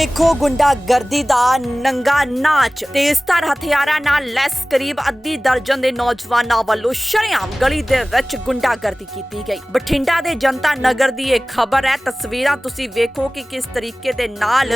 ਵੇਖੋ ਗੁੰਡਾਗਰਦੀ ਦਾ ਨੰਗਾ ਨਾਚ। ਤੇਜ਼ਧਾਰ ਹਥਿਆਰਾਂ ਨਾਲ ਲੈਸ ਕਰੀਬ ਅੱਧੀ ਦਰਜਨ ਦੇ ਨੌਜਵਾਨਾਂ ਵੱਲੋਂ ਸ਼ਰੇਆਮ ਗਲੀ ਦੇ ਵਿੱਚ ਗੁੰਡਾਗਰਦੀ ਕੀਤੀ ਗਈ। ਬਠਿੰਡਾ ਦੇ ਜਨਤਾ ਨਗਰ ਦੀ ਇਹ ਖਬਰ ਹੈ। ਤਸਵੀਰਾਂ ਤੁਸੀਂ ਵੇਖੋ ਕਿ ਕਿਸ ਤਰੀਕੇ ਦੇ ਨਾਲ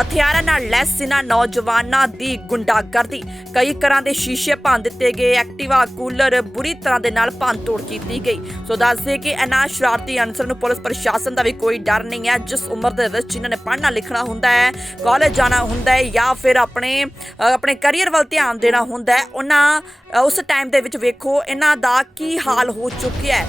ਹਥਿਆਰਾਂ ਨਾਲ ਲੈਸ ਇਹਨਾਂ ਨੌਜਵਾਨਾਂ ਦੀ ਗੁੰਡਾਗਰਦੀ। ਕਈ ਤਰ੍ਹਾਂ ਦੇ ਸ਼ੀਸ਼ੇ ਭੰਨ ਦਿੱਤੇ ਗਏ, ਐਕਟਿਵਾ, ਕੂਲਰ ਬੁਰੀ ਤਰ੍ਹਾਂ ਦੇ ਨਾਲ ਭੰਨ ਤੋੜ ਕੀਤੀ ਗਈ। ਸੋ ਦੱਸਦੇ ਕਿ ਇਹਨਾਂ ਸ਼ਰਾਰਤੀ ਅਨਸਰ ਨੂੰ ਪੁਲਿਸ ਪ੍ਰਸ਼ਾਸਨ ਦਾ ਵੀ ਕੋਈ ਡਰ ਨਹੀਂ ਹੈ। ਜਿਸ ਉਮਰ ਦੇ ਵਿੱਚ ਜਿਨ੍ਹਾਂ ਨੇ ਪੜ੍ਹਨਾ ਲਿਖਣਾ ਹੁੰਦਾ ਹੈ ਕਾਲਜ ਜਾਣਾ ਹੁੰਦਾ ਹੈ ਜਾਂ ਫਿਰ ਆਪਣੇ ਆਪਣੇ ਕੈਰੀਅਰ ਵੱਲ ਧਿਆਨ ਦੇਣਾ ਹੁੰਦਾ ਹੈ, ਉਹਨਾਂ ਉਸ ਟਾਈਮ ਦੇ ਵਿੱਚ ਵੇਖੋ ਇਹਨਾਂ ਦਾ ਕੀ ਹਾਲ ਹੋ ਚੁੱਕਿਆ ਹੈ।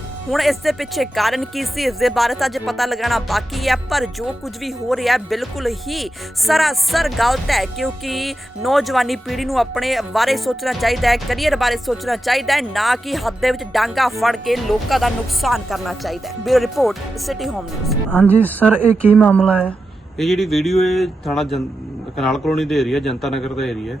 ਹੁਣ ਇਸ ਦੇ ਪਿੱਛੇ ਕਾਰਨ ਕੀ ਸੀ, ਇਸ ਦੇ ਬਾਰੇ ਤਾਂ ਅਜੇ ਪਤਾ ਲਗਾਉਣਾ ਬਾਕੀ ਹੈ, ਪਰ ਜੋ ਕੁਝ ਵੀ ਹੋ ਰਿਹਾ ਹੈ, ਬਿਲਕੁਲ ਹੀ ਸਰਾਸਰ ਗਲਤ ਹੈ, ਕਿਉਂਕਿ ਨੌਜਵਾਨੀ ਪੀੜ੍ਹੀ ਨੂੰ ਆਪਣੇ ਬਾਰੇ ਸੋਚਣਾ ਚਾਹੀਦਾ ਹੈ ਕੈਰੀਅਰ ਬਾਰੇ ਸੋਚਣਾ ਚਾਹੀਦਾ ਹੈ, ਨਾ ਕਿ ਹੱਦ ਦੇ ਵਿੱਚ ਡਾਂਗਾ ਫੜ ਕੇ ਲੋਕਾਂ ਦਾ ਨੁਕਸਾਨ ਕਰਨਾ ਚਾਹੀਦਾ ਹੈ। Bureau report city home news ਹਾਂਜੀ, ਸਰ, ਇਹ ਕੀ ਮਾਮਲਾ ਹੈ? ਇਹ ਜਿਹੜੀ ਵੀਡੀਓ ਹੈ ਥਾਣਾ ਜਨ- ਕਨਾਲ ਕਲੋਨੀ ਦੇ ਏਰੀਆ ਜਨਤਾ ਨਗਰ ਦਾ ਏਰੀਆ ਹੈ।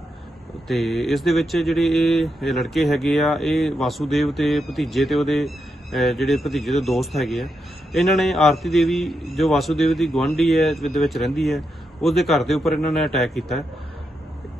ਤੇ ਇਸ ਦੇ ਵਿੱਚ ਜਿਹੜੇ ਇਹ ਲੜਕੇ ਹੈਗੇ ਆ, ਇਹ ਵਾਸੂਦੇਵ ਤੇ ਭਤੀਜੇ ਤੇ ਉਹਦੇ ਜਿਹੜੇ ਭਤੀਜੇ ਦੇ ਦੋਸਤ ਹੈਗੇ ਆ। ਇਹਨਾਂ ਨੇ ਆਰਤੀ ਦੇਵੀ, ਜੋ ਵਾਸੂਦੇਵ ਦੀ ਗੁਆਂਢੀ ਹੈ ਦੇ ਵਿੱਚ ਰਹਿੰਦੀ ਹੈ, ਉਹਦੇ ਘਰ ਦੇ ਉੱਪਰ ਇਹਨਾਂ ਨੇ ਅਟੈਕ ਕੀਤਾ।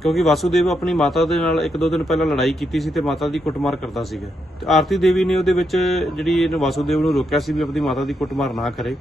ਕਿਉਂਕਿ ਵਾਸੂਦੇਵ ਆਪਣੀ ਮਾਤਾ ਦੇ ਨਾਲ ਇੱਕ ਦੋ ਦਿਨ ਪਹਿਲਾਂ ਲੜਾਈ ਕੀਤੀ ਸੀ ਤੇ ਮਾਤਾ ਦੀ ਕੁੱਟਮਾਰ ਕਰਦਾ ਸੀਗਾ। ਤੇ ਆਰਤੀ ਦੇਵੀ ਨੇ ਉਹਦੇ ਵਿੱਚ ਜਿਹੜੀ ਇਹਨੇ ਵਾਸੂਦੇਵ ਨੂੰ ਰੋਕਿਆ ਸੀ ਵੀ ਆਪਣੀ ਮਾਤਾ ਦੀ ਕੁੱਟਮਾਰ ਨਾ ਕਰੇ।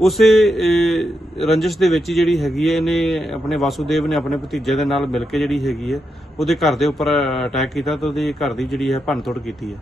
ਉਸੇ ਰੰਜਿਸ਼ ਦੇ ਵਿੱਚ ਹੀ ਜਿਹੜੀ ਹੈਗੀ ਹੈ, ਇਹਨੇ ਆਪਣੇ ਵਾਸੂਦੇਵ ਨੇ ਆਪਣੇ ਭਤੀਜੇ ਦੇ ਨਾਲ ਮਿਲ ਕੇ ਜਿਹੜੀ ਹੈਗੀ ਹੈ, ਉਹਦੇ ਘਰ ਦੇ ਉੱਪਰ ਅਟੈਕ ਕੀਤਾ ਤੇ ਉਹਦੇ ਘਰ ਦੀ ਜਿਹੜੀ ਹੈ ਭੰਨਤੋੜ ਕੀਤੀ ਹੈ।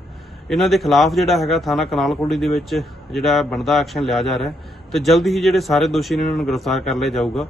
ਇਹਨਾਂ ਦੇ ਖਿਲਾਫ ਜਿਹੜਾ ਹੈਗਾ ਥਾਣਾ ਕਨਾਲ ਕੋਲੀ ਦੇ ਵਿੱਚ ਜਿਹੜਾ ਬਣਦਾ ਐਕਸ਼ਨ ਲਿਆ ਜਾ ਰਿਹਾ ਹੈ ਤੇ ਜਲਦੀ ਹੀ ਜਿਹੜੇ ਸਾਰੇ ਦੋਸ਼ੀ ਨੇ ਉਹਨਾਂ ਨੂੰ ਗ੍ਰਿਫਤਾਰ ਕਰ ਲਿਆ ਜਾਊਗਾ।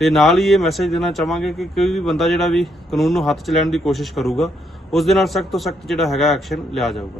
ਤੇ ਨਾਲ ਹੀ ਇਹ ਮੈਸੇਜ ਦੇਣਾ ਚਾਹਾਂਗੇ ਕਿ ਕੋਈ ਵੀ ਬੰਦਾ ਜਿਹੜਾ ਵੀ ਕਾਨੂੰਨ ਨੂੰ ਹੱਥ 'ਚ ਲੈਣ ਦੀ ਕੋਸ਼ਿਸ਼ ਕਰੂਗਾ, ਉਸ ਦੇ ਨਾਲ ਸਖਤ ਤੋਂ ਸਖਤ ਜਿਹੜਾ ਹੈਗਾ ਐਕਸ਼ਨ ਲਿਆ ਜਾਊਗਾ।